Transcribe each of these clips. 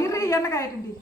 இரு எண்ணெய் காயட்டுண்டி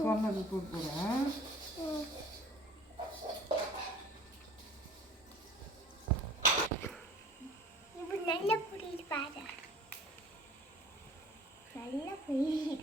சொன்னது போட்டு போகிறேன் நல்லா புரியுது பாரு நல்லா புரியுது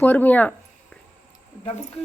பொறுமையா. டபுக்கு.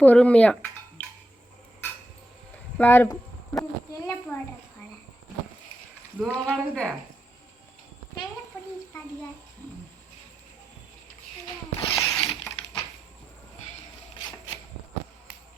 பொறுமையா. போல தூரம் கிடக்குதே நல்லா புரியுது பாருங்க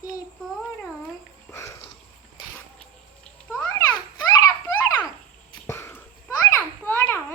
ஏய் போடும் போடும் போடும் போடும் போடும் போடும்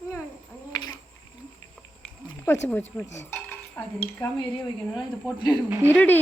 இன்னொன்று ஒன்று போச்சு போச்சு போச்சு. அது நிற்காம எரிய வைக்கணும்னா இதை இருக்கணும். இருடி.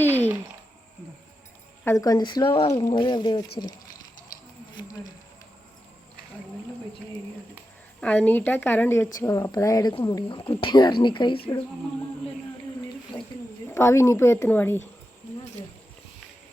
அது கொஞ்சம் ஸ்லோவாகும் போது அப்படியே வச்சிரு. அது நீட்டாக கரண்டி வச்சுக்கோ அப்போ தான் எடுக்க முடியும். குட்டி கரண்டி கை சுடும் பவி நீ போய் எத்தனை வாடி.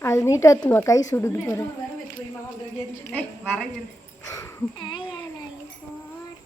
அது நீட்டாக எத்தணுவா கை சுடுது பாரு.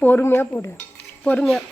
பொறுமையாக போடு பொறுமையாக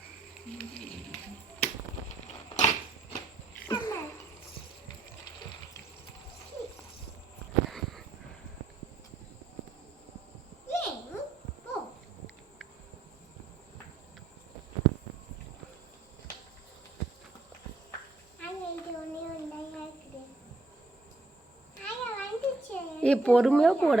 ஏ பொறுமையாக போட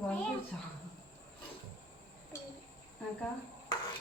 வந்துருச்சா அக்கா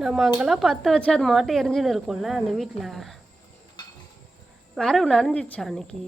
நம்ம அங்கெல்லாம் பற்ற வச்சு அது மாட்டை எரிஞ்சுன்னு இருக்கும்ல அந்த வீட்டில் வரவு நனைஞ்சிச்சா அன்னைக்கு?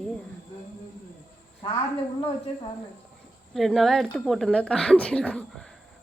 ரெண்டு நாளாக எடுத்து போட்டிருந்தா காஞ்சிருக்கும்.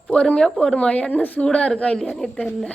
பொறுமையாக போடுமா எண்ணெய் சூடாக இருக்கா இல்லையானே தெரில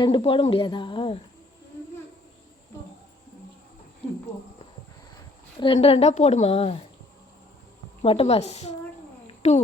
ரெண்டு போட முடியாதா? ரெண்டு ரெண்டாக போடுமா? மொட்டை பாஸ் டூ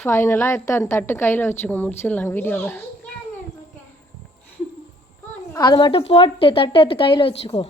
ஃபைனலாக எடுத்து அந்த தட்டு கையில் வச்சுக்கோ முடிச்சிடலாம் வீடியோவை. அதை மட்டும் போட்டு தட்டு எடுத்து கையில் வச்சுக்கோ.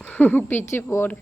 பிச்சு போடு.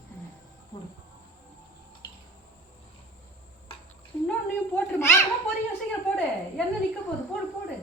இன்னொன்னையும் போட்டுருமா அப்புறம் பொரியும் சீக்கிரம் போடு. எண்ணெய் நிற்க போகுது. போடு போடு.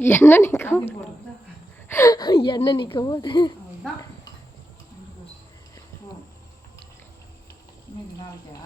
எண்ணெய் நிற்க எண்ணெய் நிற்க நாளைக்கா?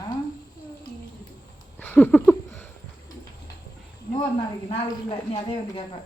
இன்னொரு நாளைக்கு. நாளைக்கு இல்லை. நீ அதே வந்து கேட்ப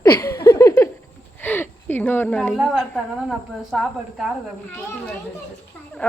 இன்னொரு நாள் நல்லா வறுத்தாங்கன்னா நான் இப்போ சாப்பாடு கார குழம்பு போட்டு வருது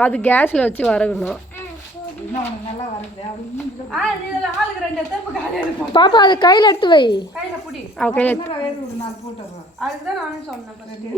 அது கேஸில் வச்சு வரகணும் பாப்பா அது கையில் எடுத்து வை. அவ கையில்.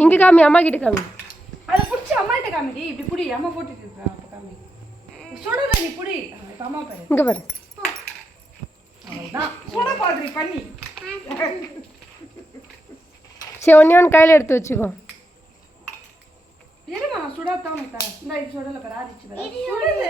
இங்கே காமி அம்மா கிட்ட காமி. அதை பிடிச்சி அம்மா கிட்ட காமிடி. இப்படி புடி அம்மா போட்டுட்டு இருக்கா அப்போ காமி. நீ புடி. அம்மா பாரு. இங்கே பாரு. சுட பாதிரி பண்ணி. சரி ஒன்றே ஒன்று கையில் எடுத்து வச்சுக்கோ. இருமா சுடாதான் இந்த இது சுடல பாரு ஆதிச்சு பாரு. சுடுது.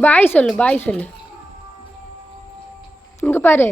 பாய் சொல்லு பாய் சொல்லு. இங்கே பாரு.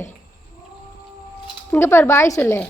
இங்கே பாரு பாய் சொல்லு.